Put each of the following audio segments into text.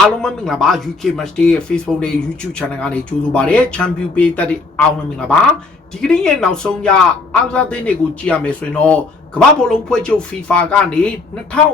အားလုံးပဲမင်္ဂလာပါ UK Match Day ရဲ့ Facebook နဲ့ YouTube Channel ကနေကြိုဆိုပါရစေ Champion Page တက်တဲ့အားလုံးပဲမင်္ဂလာပါဒီကနေ့ရဲ့နောက်ဆုံးရအားကစားသင်းတွေကိုကြည့်ရမယ်ဆိုရင်တော့ ကမ္ဘာဘောလုံးဖွဲ့ချုပ် FIFA ကနေ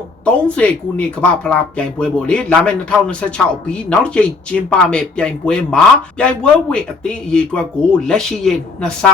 2030ခုနှစ်ကမ္ဘာဖလားပြိုင်ပွဲပေါ်လေလာမယ့်2026အပြီးနောက်တစ်ချိန်ကျင်းပမယ့်ပြိုင်ပွဲမှာပြိုင်ပွဲဝင်အသင်းအရေအတွက်ကိုလက်ရှိရဲ့နှစ်ဆ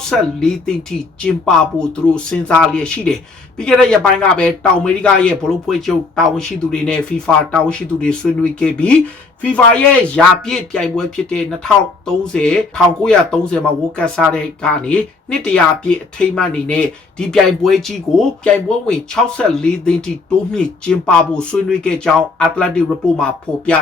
64သိန်းထိကျင်းပဖို့သူတို့စဉ်းစားလျက်ရှိတယ်ပြီးခဲ့တဲ့ရက်ပိုင်းကပဲတောင်အမေရိကရဲ့ဘောလုံးဖွဲ့ချုပ်တာဝန်ရှိသူတွေနဲ့ FIFA တာဝန်ရှိသူတွေဆွေးနွေးခဲ့ပြီး FIFA ရဲ့ယာပြည့်ပြိုင်ပွဲဖြစ်တဲ့2030 1930မှာ World Cup စားတဲ့ကနေနှစ်တရာပြည့်အထိမ်းအမှတ်အနေနဲ့ဒီပြိုင်ပွဲကြီးကိုပြိုင်ပွဲဝင်64သိန်းထိတိုးမြင့်ကျင်းပဖို့ဆွေးနွေးခဲ့ကြောင်း Athletic Report မှာဖော်ပြ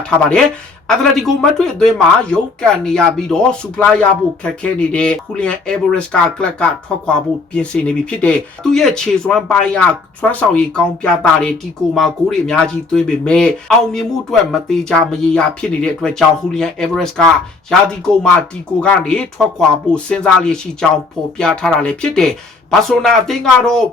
ထားပါတယ်။ Atletico Madrid အတွင်းမှာရုန်းကန်နေရပြီးတော့စူပလာရဖို့ခက်ခဲနေတဲ့ Julian Alvarez ကကလပ်ကထွက်ခွာဖို့ပြင်ဆင်နေပြီဖြစ်တဲ့သူ့ရဲ့ခြေစွမ်းပိုင်းကဆွမ်းဆောင်ရည်ကောင်းပြတာတဲ့တီကိုမှာဂိုးတွေအများကြီးသွင်းပေမဲ့အောင်မြင်မှုအတွက်မသေးချာမရေရာဖြစ်နေတဲ့အတွက်ကြောင့် Julian Alvarez ကယာတီကိုမှာတီကိုကနေထွက်ခွာဖို့စဉ်းစားလျက်ရှိကြောင်းဖော်ပြထားတာလည်းဖြစ်တယ် ဘာဆိုနာအသင်းကတော့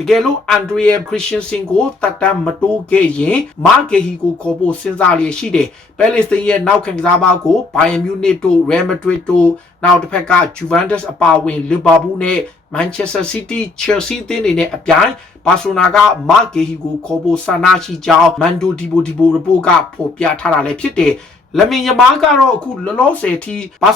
တကယ်လို့အန်ဒရီယာခရစ်စတန်စင်ကိုတက်တမ်းမတိုးခဲ့ရင်မာဂေဟီကိုခေါ်ဖို့စဉ်းစားလျက်ရှိတယ်။ပဲလစ်စတင်ရဲ့နောက်ခံကစားမကိုဘိုင်ယန်မြူနစ်တို့ရဲမဒရစ်တို့နောက်တစ်ဖက်ကဂျူဗန်တက်စ်အပါအဝင်လီဗာပူးနဲ့မန်ချက်စတာစီးတီးချယ်ဆီအသင်းတွေနဲ့အပြိုင်ဘာဆိုနာကမာဂေဟီကိုခေါ်ဖို့ဆန္ဒရှိကြောင်းမန်ဒိုဒီဘိုဒီဘိုရပိုကဖော်ပြထားတာလည်းဖြစ်တယ်။လမင်ယမားကတော့အခုလောလောဆယ်ထိဘာ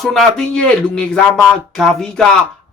ဆိုနာအသင်းရဲ့လူငယ်ကစားမဂါဗီက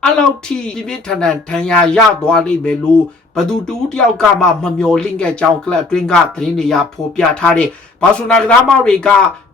အဲ့လောက်ထိပြင်းပြင်းထန်ထန်ထန်ရရသွားလိမ့်မယ်လို့ဘသူတူတယောက်ကမှမမျော်လင့်ခဲ့ကြောင်းကလပ်အတွင်းကသတင်းတွေရဖော်ပြထားတဲ့ဘာဆိုနာကစားမတွေက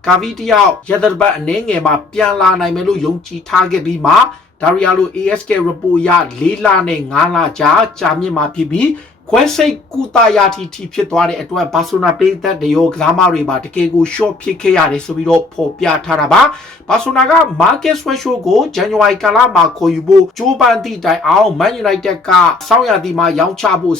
ကာဗီတယောက်ရဒဘတ်အနေငယ်မှာပြန်လာနိုင်မယ်လို့ယုံကြည်ထားခဲ့ပြီးမှဒါရီယာလို ASK report ရ၄လနဲ့၅လကြာကြာမြင့်မှာဖြစ်ပြီး ခွဲစိတ်ကုသရာတီတီဖြစ်သွားတဲ့အတွက်ဘာဆိုနာပေးသက်တရောကစားမတွေပါတကယ်ကို short ဖြစ်ခဲ့ရတယ်ဆိုပြီးတော့ဖော်ပြထားတာပါဘာဆိုနာက market sweat ကို January ကာလမှာခေါ်ယူဖို့ကြိုးပမ်းသည့်တိုင်အောင် Man United ကစောင်းရသည်မှာရောင်းချဖို့အ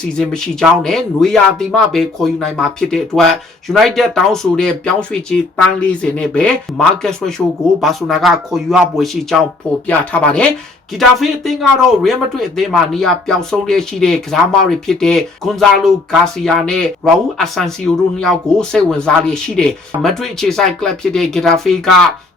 စီအစဉ်မရှိကြောင်းနဲ့ຫນွေရာသီမှပဲခေါ်ယူနိုင်မှာဖြစ်တဲ့အတွက် United တောင်းဆိုတဲ့ပြောင်းရွှေ့ခြင်းတန်း40နဲ့ပဲ market sweat ကိုဘာဆိုနာကခေါ်ယူရပွဲရှိကြောင်းဖော်ပြထားပါတယ် ဂီတာဖေးအသင်းကတော့ Real Madrid အသင်းမှာနေရာပျောက်ဆုံးတဲ့ရှိတဲ့ကစားမတွေဖြစ်တဲ့ Gonzalo Garcia နဲ့ Raul Asensio တို့နှစ်ယောက်ကိုစိတ်ဝင်စားလျက်ရှိတယ်။ Madrid အခြေစိုက် club ဖြစ်တဲ့ Getafe က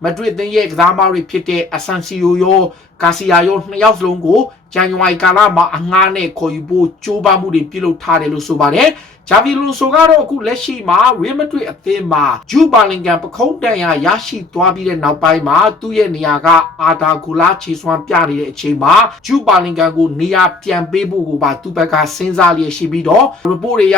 Madrid အသင်းရဲ့ကစားမတွေဖြစ်တဲ့ Asensio ရော Garcia ရောနှစ်ယောက်စလုံးကိုဇန်နဝါရီကာလမှာအငှားနဲ့ခေါ်ယူဖို့ကြိုးပမ်းမှုတွေပြုလုပ်ထားတယ်လို့ဆိုပါတယ်။ဂျာဗီလိုဆိုကတော့အခုလက်ရှိမှာ Real Madrid အသင်းမှာဂျူဘာလင်ဂန်ပခုံးတန်ရာရရှိသွားပြီးတဲ့နောက်ပိုင်းမှာသူ့ရဲ့နေရာကအာဒါဂူလာခြေစွမ်းပြနေတဲ့အချိန်မှာဂျူဘာလင်ဂန်ကိုနေရာပြန်ပေးဖို့ကိုပါသူ့ဘက်ကစဉ်းစားလျက်ရှိပြီးတော့ report တွေက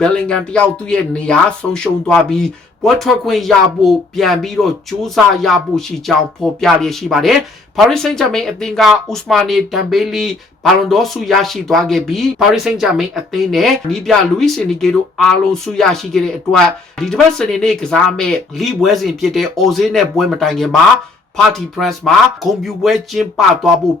ဘယ်လင်ဂန်တယောက်သူ့ရဲ့နေရာဆုံးရှုံးသွားပြီး ပွဲထွက်ခွင့်ရဖို့ပြန်ပြီးတော့ကြိုးစားရဖို့ရှိကြောင်းဖော်ပြလျက်ရှိပါတယ်။ Paris Saint-Germain အသင်းက Ousmane Dembele ဘာလွန်ဒေါဆုရရှိသွားခဲ့ပြီး Paris Saint-Germain အသင်းနဲ့နီးပြ Luis Enrique တို့အားလုံးဆုရရှိခဲ့တဲ့အတွက်ဒီတစ်ပတ်စနေနေ့ကစားမဲ့လီပွဲစဉ်ဖြစ်တဲ့ Ozil နဲ့ပွဲမတိုင်ခင်မှာ Party Press မှာဂုံပြူပွဲကျင်းပသွားဖို့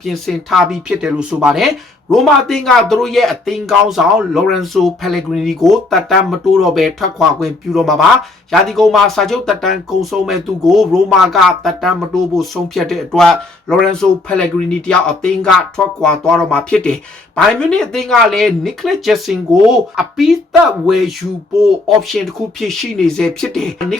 ပြင်ဆင်ထားပြီးဖြစ်တယ်လို့ဆိုပါတယ် ရိုမာအသင်းကသူတို့ရဲ့အသင်းကောင်းဆောင်လော်ရန်ဆိုဖယ်လဂရီနီကိုတက်တမ်းမတိုးတော့ဘဲထွက်ခွာခွင့်ပြုတော့မှာပါ။ရာသီကုန်မှာစာချုပ်တက်တမ်းကုံဆုံးမဲ့သူကိုရိုမာကတက်တမ်းမတိုးဖို့ဆုံးဖြတ်တဲ့အတွက်လော်ရန်ဆိုဖယ်လဂရီနီတယောက်အသင်းကထွက်ခွာသွားတော့မှာဖြစ်တယ်။ဘိုင်မြူနစ်အသင်းကလည်းနီကလက်ဂျက်ဆင်ကိုအပီးသက်ဝယ်ယူဖို့ option တစ်ခုဖြစ်ရှိနေစေဖြစ်တယ်။နီ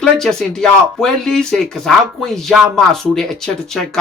ကလက်ဂျက်ဆင်တယောက်ပွဲ40ကစားခွင့်ရမှဆိုတဲ့အချက်တစ်ချက်က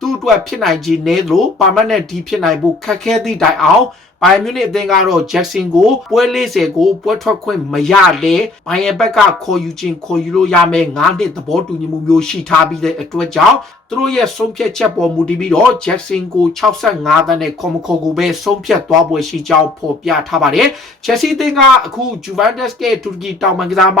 သူ့အတွက်ဖြစ်နိုင်ခြင်းနည်းလို့ပါမတ်နဲ့ဒီဖြစ်နိုင်ဖို့ခက်ခဲသည့်တိုင်အောင်ဘိုင်မြူနစ်အသင်းကတော့ဂျက်ဆင်ကိုပွဲ40ကိုပွဲထွက်ခွင့်မရလေဘိုင်ယန်ဘက်ကခေါ်ယူခြင်းခေါ်ယူလို့ရမယ်9နှစ်သဘောတူညီမှုမျိုးရှိထားပြီးတဲ့အတွက်ကြောင့်သူတို့ရဲ့ဆုံးဖြတ်ချက်ပေါ်မူတည်ပြီးတော့ဂျက်ဆင်ကို65တန်းနဲ့ခေါ်မခေါ်ကိုပဲဆုံးဖြတ်သွားပွဲရှိကြောင်းဖော်ပြထားပါတယ်ချက်စီအသင်းကအခုဂျူဗန်တက်စ်ရဲ့တူရကီတောင်ပန်ကစားမ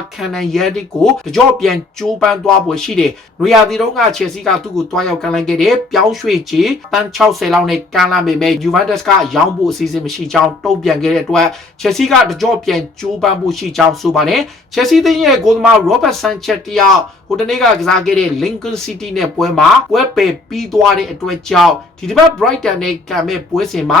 ကန်နန်ရဲဒီကိုတကြော့ပြန်ကြိုးပမ်းသွားပွဲရှိတယ်။နွေရာသီတုန်းကချက်စီကသူ့ကိုတွားရောက်ကန်လိုက်ခဲ့တဲ့ပြောင်းရွှေ့ကြီးတန်း60လောက်နဲ့ကန်လာပေမဲ့ဂျူဗန်တက်စ်ကရောင်းဖို့အစီအစဉ်မရှိကြောင်းတုံ့ပြန်ခဲ့တဲ့အတွက်ချက်စီကတကြော့ပြန်ကြိုးပမ်းဖို့ရှိကြောင်းဆိုပါတယ်။ချက်စီအသင်းရဲ့ဂိုးသမားရောဘတ်ဆန်ချက်တယောက်ဟိုတနေ့ကကစားခဲ့တဲ့ Lincoln City နဲ့ပွဲမှာပွဲပယ်ပြီးသွားတဲ့အတွက်ကြောင့်ဒီတစ်ပတ် Brighton နဲ့ကံမဲ့ပွဲစဉ်မှာ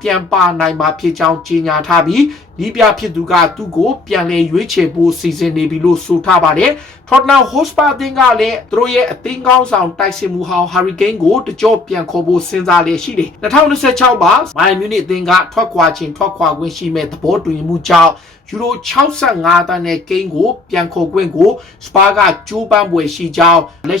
ပြန်ပါနိုင်မှာဖြစ်ကြောင်းကြေညာထားပြီးနီးပြဖြစ်သူကသူ့ကိုပြန်လဲရွေးချယ်ဖို့စီစဉ်နေပြီလို့ဆိုထားပါတယ်။ Tottenham Hotspur အသင်းကလည်းသူတို့ရဲ့အသင်းကောင်းဆောင်တိုက်စစ်မှုဟောင်း Harry Kane ကိုတကြော့ပြန်ခေါ်ဖို့စဉ်းစားလျက်ရှိတယ်။2026မှာ Bayern Munich အသင်းကထွက်ခွာခြင်းထွက်ခွာခွင့်ရှိမဲ့သဘောတူညီမှုကြောင့်ယူရို65တန်းနဲ့ကိန်းကို ပြန်ခေါ်ခွင့်ကိုစပါကကျိုးပန်းပွဲရှိကြောင်းလက်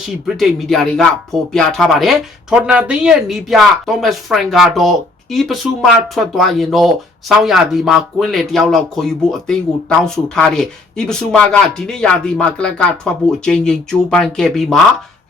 ရှိ British Media တွေကဖော်ပြထားပါတယ်။ Tottenham သင်းရဲ့နီးပြ Thomas Frank ကတော့ဤပစုမထွက်သွားရင်တော့စောင်းရသည်မှာကွင်းလေတယောက်လောက်ခေါ်ယူဖို့အသင်းကိုတောင်းဆိုထားတဲ့ဤပစုမကဒီနေ့ရာသီမှာကလပ်ကထွက်ဖို့အချိန်ချင်းကြိုးပမ်းခဲ့ပြီးမှ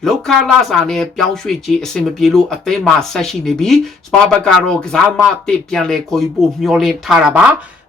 လောက်ခလာစာနဲ့ပြောင်းရွှေ့ခြင်းအဆင်မပြေလို့အသင်းမှာဆက်ရှိနေပြီးစပါဘက်ကတော့ကစားမအသစ်ပြန်လဲခေါ်ယူဖို့မျှော်လင့်ထားတာပါ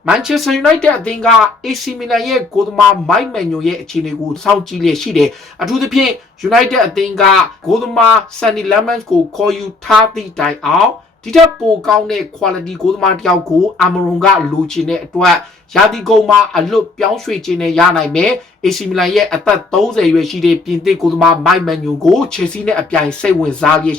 မန်ချက်စတာယူနိုက်တက်အသင်းက AC မီလန်ရဲ့ဂိုသမားမိုက်မန်ညိုရဲ့အခြေအနေကိုစောင့်ကြည့်လျက်ရှိတယ်။အထူးသဖြင့် United အသင်းကဂိုသမား Sunny Lemons ကိုခေါ်ယူထားသည့်တိုင်အောင်ဒီထက်ပိုကောင်းတဲ့ quality ကိုသမားတယောက်ကိုအမရွန်ကလိုချင်တဲ့အတွက်ရာသီကုန်မှာအလွတ်ပြောင်းရွှေ့ခြင်းနဲ့ရနိုင်မယ် AC မီလန်ရဲ့အသက်30ရွယ်ရှိတဲ့ပြင်သစ်ကိုသမားမိုက်မန်ညူကို Chelsea နဲ့အပြိုင်စိတ်ဝင်စားလျက်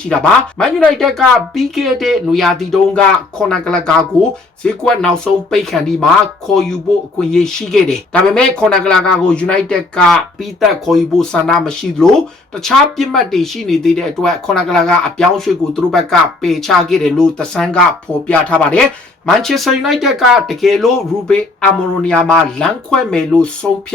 ရှိတာပါ Man United ကပြီးခဲ့တဲ့နွေရာသီတုန်းကခေါ်နာကလကာကိုဈေးကွက်နောက်ဆုံးပိတ်ခံဒီမှာခေါ်ယူဖို့အခွင့်အရေးရှိခဲ့တယ်ဒါပေမဲ့ခေါ်နာကလကာကို United ကပြီးသက်ခေါ်ယူဖို့ဆန္ဒမရှိလို့တခြားပြစ်မှတ်တွေရှိနေသေးတဲ့အတွက်ခေါ်နာကလကာအပြောင်းရွှေ့ကိုသူတို့ဘက်ကပယ်ချခဲ့တယ်လို့သဆန်းကဖော်ပြထားပါတယ် မန်ချက်စတာယူနိုက်တက်ကတကယ်လို့ရူဘေအမိုရိုနီယာမှာလမ်းခွဲမယ်လို့ဆုံးဖြ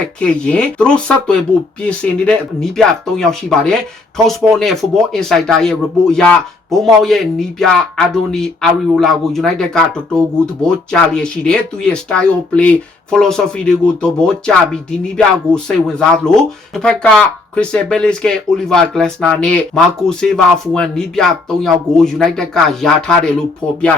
တ်ခဲ့ရင်သူတို့ဆက်သွယ်ဖို့ပြင်ဆင်နေတဲ့နီးပြ၃ယောက်ရှိပါတယ်။ Top Sport နဲ့ Football Insider ရဲ့ report အရဘုံမောက်ရဲ့နီးပြအာဒိုနီအာရီယိုလာကို United ကတော်တော်ကိုသဘောကျလျက်ရှိတယ်။သူရဲ့ style of play philosophy တွေကိုသဘောကျပြီးဒီနီးပြကိုစိတ်ဝင်စားသလိုတစ်ဖက်က Crystal Palace က Oliver Glasner နဲ့ Marco Silva Fuan နီးပြ၃ယောက်ကို United ကယာထားတယ်လို့ဖော်ပြ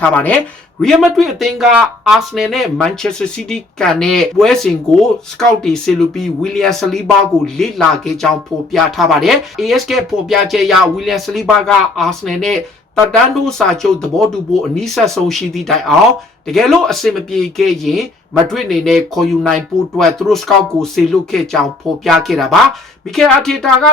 ထားပါတယ်။ Real Madrid အသင်းက Arsenal နဲ့ Manchester City ကန်တဲ့ပွဲစဉ်ကို scout တွေဆီလူပြီး William Saliba ကိုလေ့လာခဲ့ကြောင်းဖော်ပြထားပါတယ်။ ASK ဖော်ပြချက်အရ William Saliba က Arsenal နဲ့တတန်းတိုးစာချုပ်သဘောတူဖို့အနည်းဆက်ဆုံးရှိသည့်တိုင်အောင် တကယ်လို့အဆင်မပြေခဲ့ရင်မဒရစ်အနေနဲ့ခေါ်ယူနိုင်ဖို့အတွက်သူတို့စကောက်ကိုဆေလွတ်ခဲ့ကြောင်းဖော်ပြခဲ့တာပါမီကယ်အာတီတာက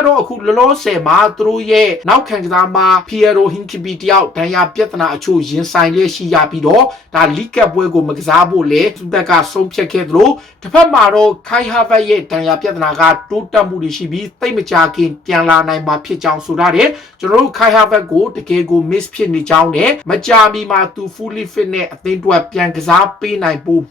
တော့အခုလောလောဆယ်မှာသူတို့ရဲ့နောက်ခံကစားမဖီယရိုဟင်ကီဘီတယောက်ဒဏ်ရာပြဿနာအချို့ရင်ဆိုင်လျက်ရှိရပြီးတော့ဒါလီကပ်ပွဲကိုမကစားဖို့လေသူဘက်ကဆုံးဖြတ်ခဲ့သလိုတစ်ဖက်မှာတော့ခိုင်ဟာဗတ်ရဲ့ဒဏ်ရာပြဿနာကတိုးတက်မှုတွေရှိပြီးတိတ်မကြခင်ပြန်လာနိုင်မှာဖြစ်ကြောင်းဆိုထားတယ်ကျွန်တော်တို့ခိုင်ဟာဗတ်ကိုတကယ်ကို miss ဖြစ်နေကြောင်းနဲ့မကြာမီမှာသူ fully fit နဲ့အသင်းတွက်ပြန်ကစားပေးနိုင်ဖို့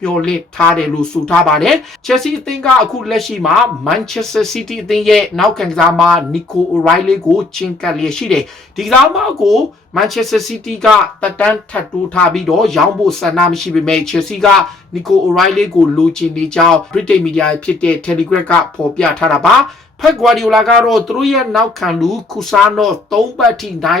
မျှော်လင့်ထားတယ်လို့ဆိုထားပါတယ်။ Chelsea အသင်းကအခုလက်ရှိမှာ Manchester City အသင်းရဲ့နောက်ခံကစားမ Nico O'Reilly ကိုချင်းကပ်လျက်ရှိတယ်။ဒီကစားမကို Manchester City ကတက်တန်းထပ်တိုးထားပြီးတော့ရောင်းဖို့ဆန္ဒမရှိပေမဲ့ Chelsea က Nico O'Reilly ကိုလိုချင်နေကြောင်း British Media ဖြစ်တဲ့ Telegraph ကဖော်ပြထားတာပါ။ဖက်ဂွာဒီယိုလာကတော့သူတို့ရဲ့နောက်ခံလူကူဆာနော့၃ပတ်ထိနိုင်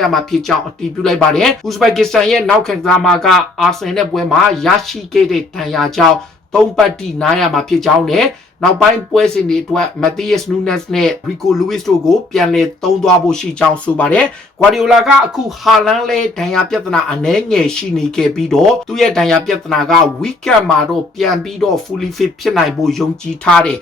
ရမှာဖြစ်ကြောင်းအတည်ပြုလိုက်ပါတယ်။ဥဇဘက်ကစ္စတန်ရဲ့နောက်ခံကစားမကအာဆင်နယ်ပွဲမှာရရှိခဲ့တဲ့ဒဏ်ရာကြောင့်၃ပတ်ထိနိုင်ရမှာဖြစ်ကြောင်းနဲ့ နောက်ပိုင်းပွဲစဉ်တွေအတွက် Matthias Nunes နဲ့ Rico Lewis တို့ကိုပြန်လည်သုံးသွားဖို့ရှိကြောင်းဆိုပါတယ်။ Guardiola ကအခုဟာလန်လဲဒဏ်ရာပြဿနာအနည်းငယ်ရှိနေခဲ့ပြီးတော့သူ့ရဲ့ဒဏ်ရာပြဿနာက weekend မှာတော့ပြန်ပြီးတော့ fully fit ဖြစ်နိုင်ဖို့ယုံကြည်ထားတယ်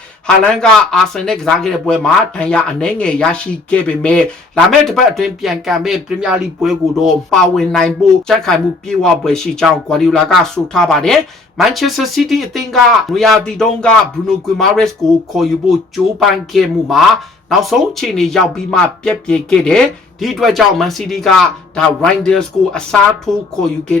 ။ဟာလန်ကအာဆင်နယ်ကစားခဲ့တဲ့ပွဲမှာဒဏ်ရာအနည်းငယ်ရရှိခဲ့ပေမဲ့လာမယ့်တစ်ပတ်အတွင်းပြန်ကံမဲ့ပရီးမီးယားလိပွဲကိုတော့ပါဝင်နိုင်ဖို့ကြက်ခိုင်မှုပြေဝပွဲရှိကြောင်း Guardiola ကဆိုထားပါတယ်။ Manchester City အသင်းကနွေရာသီတုန်းက Bruno Guimaraes ကိုခေါ်ယူဖို့ကြိုးပမ်းခဲ့မှုမှာနောက်ဆုံးအခြေအနေရောက်ပြီးမှပြက်ပြယ်ခဲ့တယ်ဒီအတွက်ကြောင့် Man City ကဒါ Rangers ကိုအစားထိုးခေါ်ယူခဲ့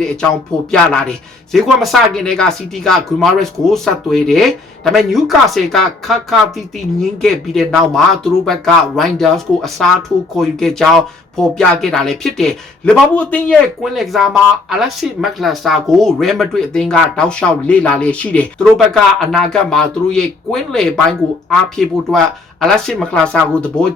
တဲ့အကြောင်းဖော်ပြလာတယ်ဈေးကွက်မစခင်တည်းက City က Guimaraes ကိုဆက်သွယ်တယ်ဒါပေမဲ့ Newcastle ကခါခါတီတီညင်းခဲ့ပြီးတဲ့နောက်မှာသူတို့ဘက်က Rangers ကိုအစားထိုးခေါ်ယူခဲ့ကြောင်းဖော်ပြခဲ့တာလည်းဖြစ်တယ်လီဗာပူးအသင်းရဲ့ကွင်းလက်ကစားမှာ Alexis McAllister ကို Real Madrid အသင်းကတောက်လျှောက်လေ့လာလေရှိတယ်သူတို့ဘက်ကအနာဂတ်မှာသူတို့ရဲ့ကွင်းလေပိုင်းကိုအားဖြည့်ဖို့အတွက် Alexis McAllister ကိုသဘော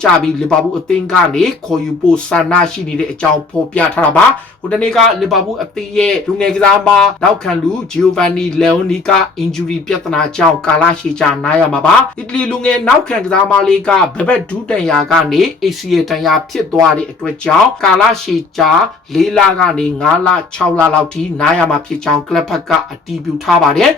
ကျပြီးလီဗာပူးအသင်းကနေခေါ်ယူဖို့ဆန္ဒရှိနေတဲ့အကြောင်းဖော်ပြထားတာပါဟိုတနေ့ကလီဗာပူးအသင်းရဲ့လူငယ်ကစားမှာနောက်ခံလူ Giovanni Leoni က injury ပြဿနာကြောင့်ကာလရှည်ကြာနားရမှာပါအီတလီလူငယ်နောက်ခံကစားမလေးကဘဘက်ဒူးတန်ယာကနေ ACL တန်ယာဖြစ်သွားတဲ့အတွက်ကြောင့်ကာလရှည်ကြာ၄လကနေ9လ6လလောက်ထိနားရမှာဖြစ်ကြောင်းကလပ်ဖက်ကအတည်ပြုထားပါတယ်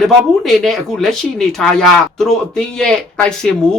လီဗာပူးအနေနဲ့အခုလက်ရှိနေထားရသူတို့အသင်းရဲ့တိုက်စစ်မှု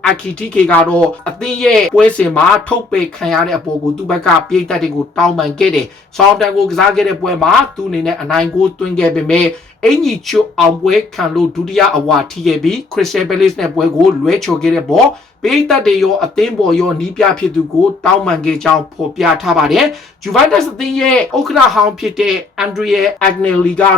Hugo Akitike ကတော့အသင်းရဲ့ပွဲစဉ်မှာထုတ်ပယ်ခံရတဲ့အပေါ်ကိုသူ့ဘက်ကပြည်သက်တွေကိုတောင်းပန်ခဲ့တယ်။ဆောင်းတန်ကိုကစားခဲ့တဲ့ပွဲမှာသူ့အနေနဲ့အနိုင်ကိုသွင်းခဲ့ပေမဲ့အင်ကြီးချွအောင်ပွဲခံလို့ဒုတိယအဝါထိခဲ့ပြီး Crystal Palace နဲ့ပွဲကိုလွဲချော်ခဲ့တဲ့ဘောပိသက်တွေရောအသင်းပေါ်ရောနီးပြဖြစ်သူကိုတောင်းပန်ခဲ့ကြောင်းဖော်ပြထားပါတယ်။ Juventus အသင်းရဲ့ဥက္ကဋ္ဌဟောင်းဖြစ်တဲ့ Andrea Agnelli က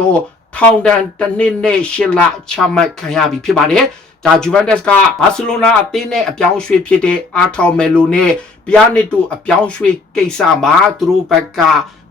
တော့ထောင်ဒဏ်တစ်နှစ်နဲ့ရှစ်လချမှတ်ခံရပြီဖြစ်ပါတယ် ဒါဂျူဗန်တက်စ်ကဘာစီလိုနာအသင်းနဲ့အပြောင်းအရွှေ့ဖြစ်တဲ့အာထော်မယ်လိုနဲ့ပီယာနစ်တို့အပြောင်းအရွှေ့ကိစ္စမှာသူတို့ဘက်က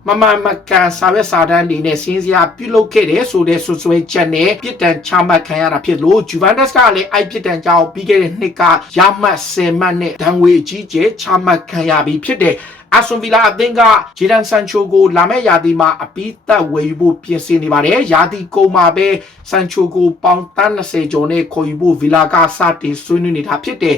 မမမကန်စာရွက်စာတမ်းတွေနဲ့စင်းစရာပြုလုပ်ခဲ့တယ်ဆိုတဲ့ဆွဆွဲချက်နဲ့ပြစ်ဒဏ်ချမှတ်ခံရတာဖြစ်လို့ဂျူဗန်တက်စ်ကလည်းအဲ့ပြစ်ဒဏ်ကြောင့်ပြီးခဲ့တဲ့နှစ်ကရမှတ်10မှတ်နဲ့ဒဏ်ငွေအကြီးကျယ်ချမှတ်ခံရပြီးဖြစ်တဲ့ အဆွန်ဗီလာအသင်းကဂျီဒန်ဆန်ချိုကိုလာမယ့်ရာသီမှာအပီးသက်ဝယ်ယူဖို့ပြင်ဆင်နေပါတယ်။ရာသီကုန်မှာပဲဆန်ချိုကိုပေါင်တန်း20ကျော်နဲ့ခေါ်ယူဖို့ဗီလာကစတင်ဆွေးနွေးနေတာဖြစ်တယ်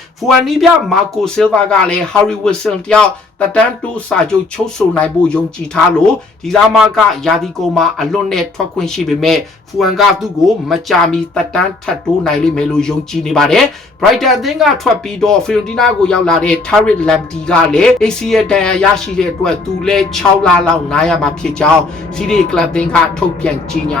။ဖူအန်နီပြမာကိုဆီလ်ဗာကလည်းဟာရီဝစ်ဆန်တယောက် တတန်းတိုးစာချုပ်ချုပ်ဆိုနိုင်ဖို့ယုံကြည်ထားလို့ဒီသားမကရာသီကုန်မှာအလွတ်နဲ့ထွက်ခွင့်ရှိပေမဲ့ဖူအန်ကသူ့ကိုမကြာမီတတန်းထပ်တိုးနိုင်လိမ့်မယ်လို့ယုံကြည်နေပါတယ်။ Brighton အသင်းကထွက်ပြီးတော့ Fiorentina ကိုရောက်လာတဲ့ Tarik Lamptey ကလည်း ACL တန်ရာရရှိတဲ့အတွက်သူလည်း6လလောက်နားရမှာဖြစ်ကြောင်းစီးရီကလပ်အသင်းကထုတ်ပြန်ကြေညာ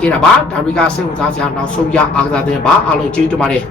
ခဲ့တာပါဒါတွေကစိတ်ဝင်စားစရာနောက်ဆုံးရအားကစားတဲ့ပါအားလုံးကျေးဇူးတင်ပါတယ်